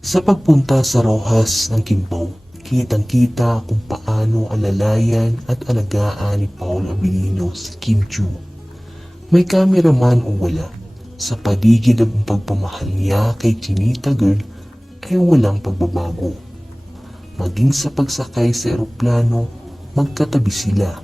Sa pagpunta sa Rojas ng Kimpo, kitang-kita kung paano alalayan at alagaan ni Paul Abilino si Kim Chu. May cameraman o wala, sa paligid ng pagpamahal niya kay Chinita Girl ay walang pagbabago. Maging sa pagsakay sa eroplano, magkatabi sila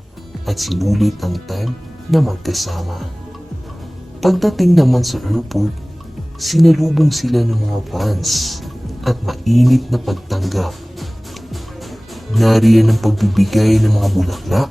at sinulit ang time na magkasama. Pagdating naman sa airport, sinalubong sila ng mga fans at mainit na pagtanggap. Nariyan ang pagbibigay ng mga bulaklak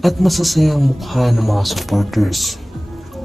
at masasayang mukha ng mga supporters.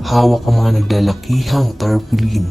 Hawak ang mga naglalakihang tarpaulin.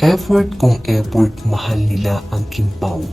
Effort kung effort mahal nila ang Kimpaw.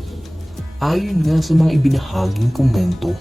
Ayon nga sa mga ibinahaging komento,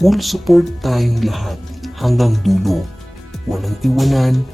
full support tayong lahat hanggang dulo. Walang iwanan,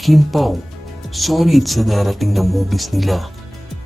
Kimpaw, solid sa darating na movies nila.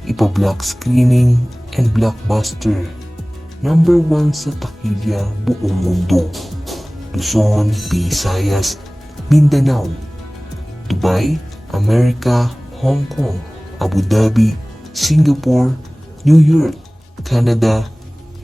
Ipa-black screening and blockbuster. Number one sa takilya buong mundo. Luzon, Visayas, Mindanao, Dubai, Amerika, Hong Kong, Abu Dhabi, Singapore, New York, Canada,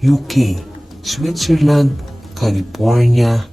UK, Switzerland, California,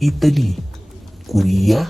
Italy, Korea,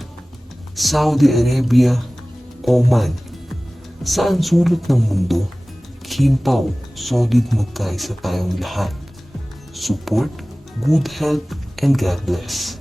Saudi Arabia, Oman. Saan sulot ng mundo, Kimpaw, solid magkaisa tayong lahat. Support, good health, and God bless.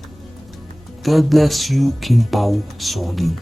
God bless you, Kimpaw, solid.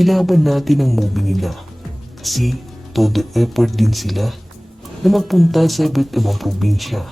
Ilaban natin ang movie nila kasi todo effort din sila na magpunta sa iba't ibang probinsya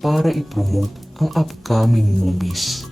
para i-promote ang upcoming movies.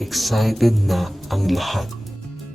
Excited na ang lahat.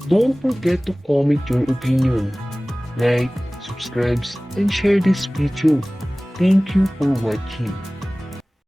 Don't forget to comment your opinion, like, subscribe, and share this video. Thank you for watching.